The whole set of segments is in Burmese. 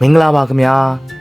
မင်္ဂလာပါခင်ဗျာ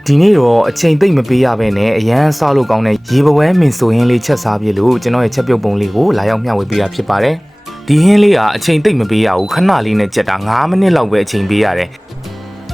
ဒီနေ့တော့အချိန်သိမ့်မပေးရဘဲနဲ့အရန်စားလို့ကောင်းတဲ့ရေပပွဲမင်ဆိုဟင်းလေးချက်စားပြလို့ကျွန်တော်ရဲ့ချက်ပြုတ်ပုံလေးကိုလာရောက်မျှဝေပေးတာဖြစ်ပါတယ်ဒီဟင်းလေးကအချိန်သိမ့်မပေးရဘူးခဏလေးနဲ့ချက်တာ9မိနစ်လောက်ပဲအချိန်ပေးရတယ်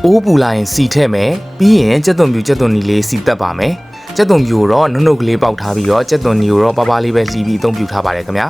အိုးပူလာရင်စီထည့်မယ်ပြီးရင်ကြက်သွန်ပြူကြက်သွန်နီလေးစီတက်ပါမယ်ကြက်သွန်ပြူကိုတော့နုံနုံကလေးပေါက်ထားပြီးတော့ကြက်သွန်နီကိုတော့ပါပါလေးပဲလှီးပြီးအသုံးပြုထားပါတယ်ခင်ဗျာ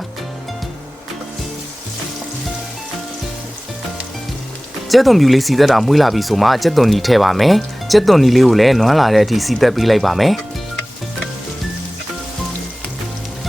ကျက်သွန်ပြူလေးစီသက်တာမွေးလာပြီဆိုမှကျက်သွန်နီထည့်ပါမယ်ကျက်သွန်နီလေးကိုလည်းနွမ်းလာတဲ့အထိစီသက်ပေးလိုက်ပါမယ်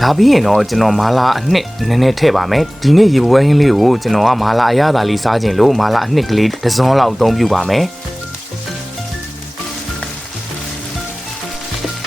ဒါပြီးရင်တော့ကျွန်တော်မာလာအနှစ်နည်းနည်းထည့်ပါမယ်ဒီနေ့ရေပွဲဟင်းလေးကိုကျွန်တော်ကမာလာအရသာလေးစားခြင်းလို့မာလာအနှစ်ကလေးတစ်စုံလောက်အသုံးပြုပါမယ်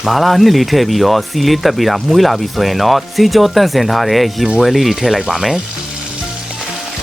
မာလာအနှစ်လေးထည့်ပြီးတော့စီလေးတက်ပြီးတာမှုေးလာပြီဆိုရင်တော့စီကြောတန့်စင်ထားတဲ့ရေပွဲလေးတွေထည့်လိုက်ပါမယ်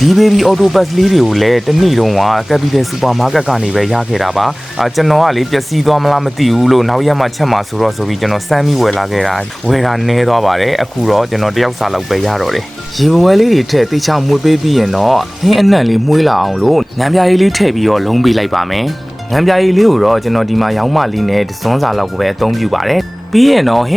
ဒီ baby auto bus လေးတွေကိုလည်းတနေ့တုန်းက Capital Supermarket ကနေပဲရခဲ့တာပါအာကျွန်တော်ကလေပျက်စီးသွားမလားမသိဘူးလို့နောက်ရက်မှချက်မှာဆိုတော့ဆိုပြီးကျွန်တော်စမ်းပြီးဝယ်လာခဲ့တာဝယ်တာနည်းသွားပါတယ်အခုတော့ကျွန်တော်တယောက်စာလောက်ပဲရတော့တယ်ရေဘဝဲလေးတွေထည့်တေချာမွေပေးပြီးရင်တော့ဟင်းအနှံ့လေးမှုေးလာအောင်လို့ငံပြားရည်လေးထည့်ပြီးတော့လုံးပေးလိုက်ပါမယ်ငံပြားရည်လေးကိုတော့ကျွန်တော်ဒီမှာရောင်းမလေးနဲ့ဒဇွန်းစာလောက်ကိုပဲအသုံးပြုပါတယ်ပြီးရင်တော့ဟ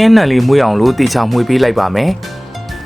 င်းအနှံ့လေးမှုေးအောင်လို့တေချာမွေပေးလိုက်ပါမယ်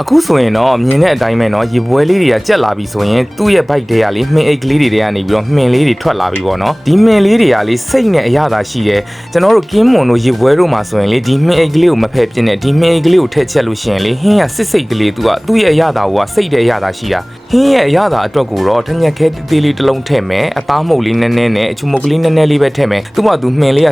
အခုဆိုရင်တော့မြင်တဲ့အတိုင်းပဲနော်ရေပွဲလေးတွေကကြက်လာပြီဆိုရင်သူ့ရဲ့ bike တွေကလေမှင်အိတ်ကလေးတွေထဲကနေပြီးတော့မှင်လေးတွေထွက်လာပြီပေါ့နော်ဒီမှင်လေးတွေကလေစိတ်နဲ့အရသာရှိတယ်ကျွန်တော်တို့ကင်းမွန်တို့ရေပွဲတို့မှာဆိုရင်လေဒီမှင်အိတ်ကလေးကိုမဖယ်ပြင်းနဲ့ဒီမှင်အိတ်ကလေးကိုထည့်ချက်လို့ရှိရင်လေဟင်းကစစ်စိတ်ကလေးသူကသူ့ရဲ့အရသာကိုကစိတ်တဲ့အရသာရှိတာ ဟင်းရဲ့အရသာအတွက်ကိုတော့ထညက်ခဲသေးလေးတစ်လုံးထည့်မယ်အသားမှုတ်လေးနည်းနည်းနဲ့အချူမုတ်ကလေးနည်းနည်းလေးပဲထည့်မယ်သူ့ဘာသူမှင်လေးက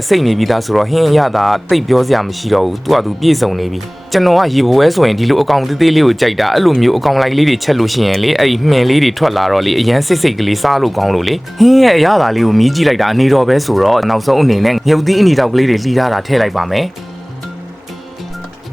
စိတ်နေပြီးသားဆိုတော့ဟင်းအရသာတိတ်ပြောစရာမရှိတော့ဘူးသူကသူပြည့်စုံနေပြီကျွန်တော်ကရေပွဲဆိုရင်ဒီလိုအကောင်သေးသေးလေးကိုကြိုက်တာအဲ့လိုမျိုးအကောင်လိုက်လေးတွေချက်လို့ရှိရင်လေအဲ့ဒီမှင်လေးတွေထွက်လာတော့လေအရန်စိတ်စိတ်ကလေးစားလို့ကောင်းလို့လေဟင်းရဲ့အရသာလေးကိုမြည်ကြည့်လိုက်တာအနေတော်ပဲဆိုတော့နောက်ဆုံးအနေနဲ့မြုပ်သီးအနီတောက်ကလေးတွေလှီးထားတာထည့်လိုက်ပါမယ်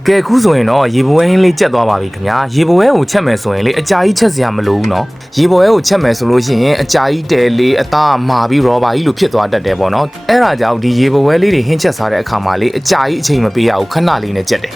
ကဲခုဆိုရင်တော့ရေပွဲဟင်းလေးချက်သွားပါပြီခင်ဗျာရေပွဲကိုချက်မယ်ဆိုရင်လေအကြာကြီးချက်စရာမလိုဘူးเนาะရေပွဲကိုချက်မယ်ဆိုလို့ရှိရင်အကြာကြီးတဲလေးအသားမာပြီးရောဘာကြီးလိုဖြစ်သွားတတ်တယ်ပေါ့เนาะအဲ့ဒါကြောင့်ဒီရေပွဲလေးတွေဟင်းချက်စားတဲ့အခါမှာလေအကြာကြီးအချိန်မပေးရဘူးခဏလေးနဲ့ချက်တယ်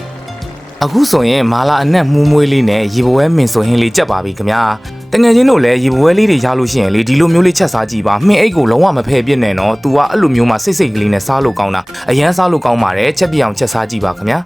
အခုဆိုရင်မာလာအနက်မူးမွေးလေးနဲ့ရေပွဲမင်ဆိုဟင်းလေးကြက်ပါပြီခင်ဗျာတငယ်ချင်းတို့လည်းရေပွဲလေးတွေရလို့ရှိရင်လေဒီလိုမျိုးလေးချက်စားကြည့်ပါမှင်အိတ်ကိုလုံးဝမဖယ်ပြစ်နဲ့နော် तू ကအဲ့လိုမျိုးမှစိတ်စိတ်ကလေးနဲ့စားလို့ကောင်းတာအရန်စားလို့ကောင်းပါတယ်ချက်ပြအောင်ချက်စားကြည့်ပါခင်ဗျာ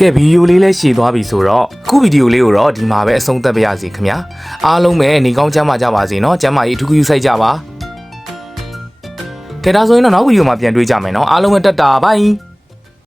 ကဲဗီဒီယိုလေးလည်းရှည်သွားပြီဆိုတော့အခုဗီဒီယိုလေးကိုတော့ဒီမှာပဲအဆုံးသတ်ပါရစေခင်ဗျာအားလုံးပဲနေကောင်းချမ်းသာကြပါစေเนาะကျမ်းမာရေးအထူးကူးစိုက်ကြပါကဲဒါဆိုရင်တော့နောက်ဗီဒီယိုမှာပြန်တွေ့ကြမယ်เนาะအားလုံးပဲတက်တာဘိုင်